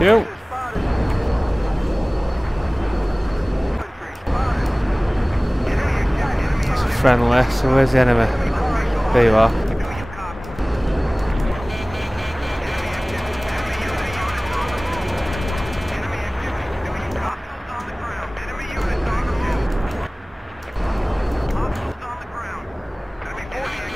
you. It's a friendly, so where's the enemy? There you are.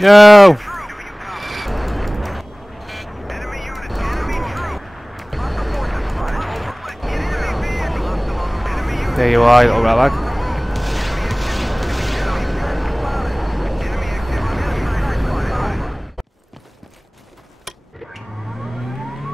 No! There you are, little.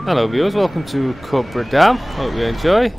Hello viewers, welcome to Kubra Dam. Hope you enjoy.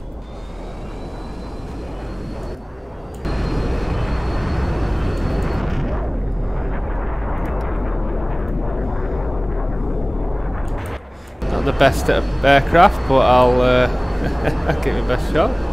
Not the best aircraft, but I'll uh, give my best shot.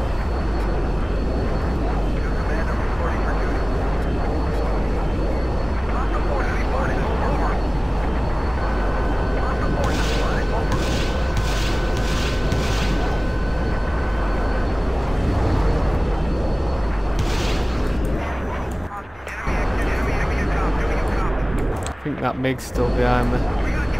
That MiG's still behind me.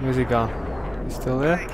Where's he gone? He's still there?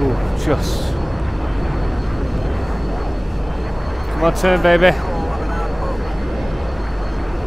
Ooh, just. On, turn, baby.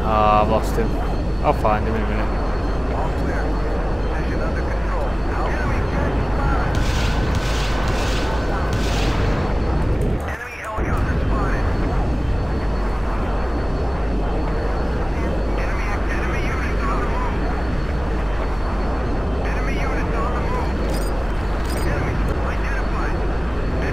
Ah, I've lost him. I'll find him in a minute.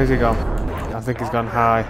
Where's he gone? I think he's gone high.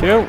Kill.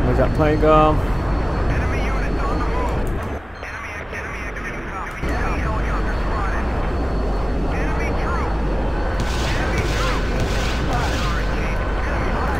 Where's that plane gone?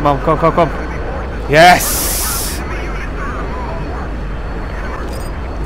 Come on, come, come, come. Yes!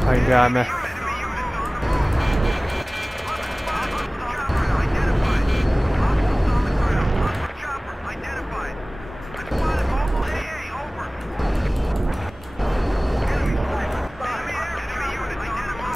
Plane behind me.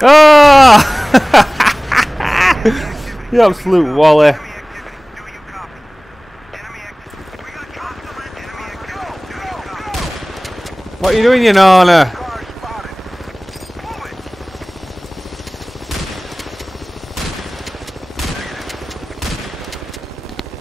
Ah! you absolute wally. What are you doing, you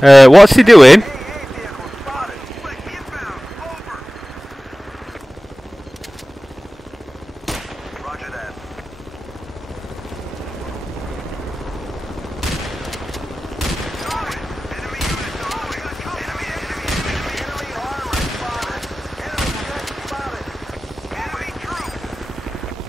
Uh, what's he doing?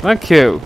Thank you.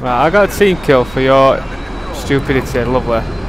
Right, I got a team kill for your stupidity, lovely.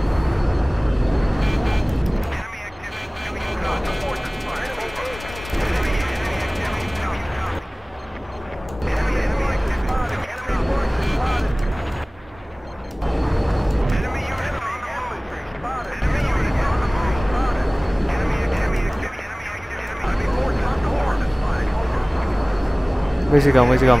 Where's he gone? Where's he gone?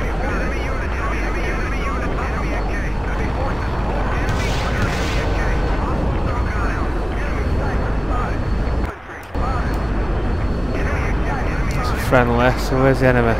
It's friendly, so where's the enemy?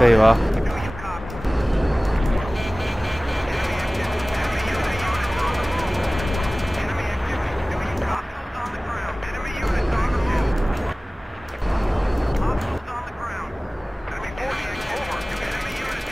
There you are.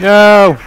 No!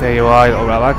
There you are, little bag.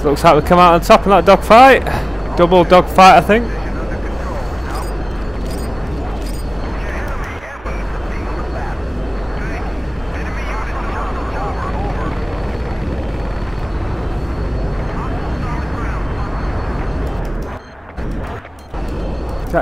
So looks like we come out on top in that dogfight. Double dogfight, I think.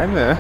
Him there?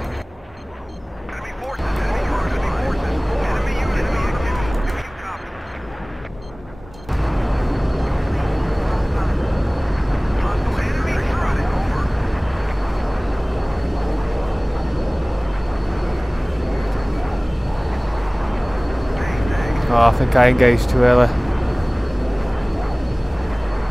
Oh, I think I engaged too early.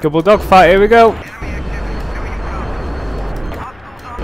Double dog fight, here we go.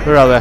Where are they?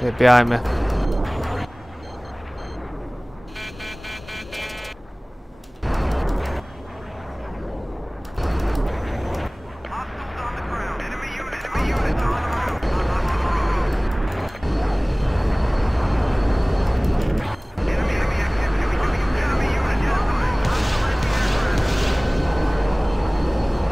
They're behind me.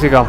He gone?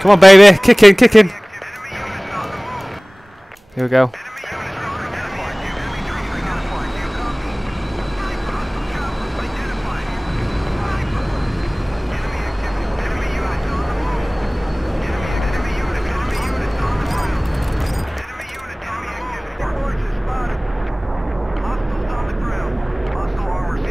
Come on, baby. Kick in, kick in. Here we go.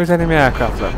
Where's enemy aircraft then?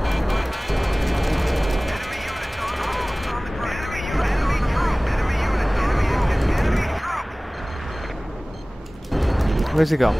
Where's he gone?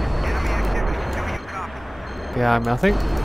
Behind me, I think.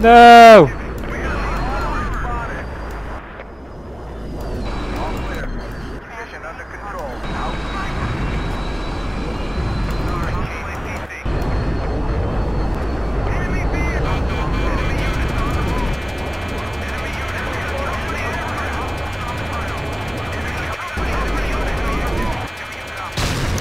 No!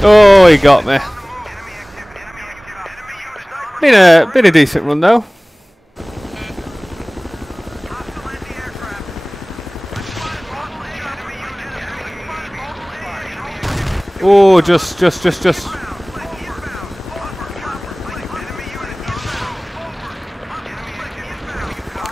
Oh, he got me. Been a been a decent run though. Oh, just, just, just, just.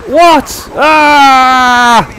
What? Ah!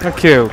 Thank you.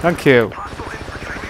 Thank you. Two rockets left. Enemy car spotted. Enemy car spotted. Enemy forces spotted. Enemy armor spotted. Enemy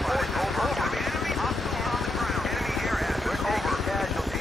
armor spotted. Enemy armor spotted. Enemy spotted. Hostiles on the ground. Enemy armor. Enemy armor spotted. Enemy armor spotted. Enemy units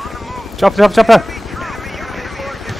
on the move. Chopper, chopper, chopper. Enemy unit forces.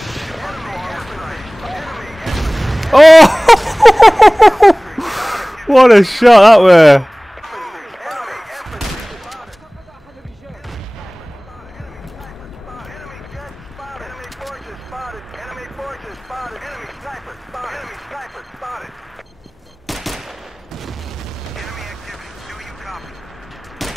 Enemy Oh! What a shot that were.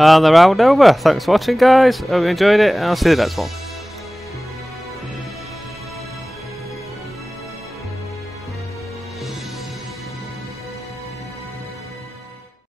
And the round over. Thanks for watching guys. Hope you enjoyed it and I'll see you next one.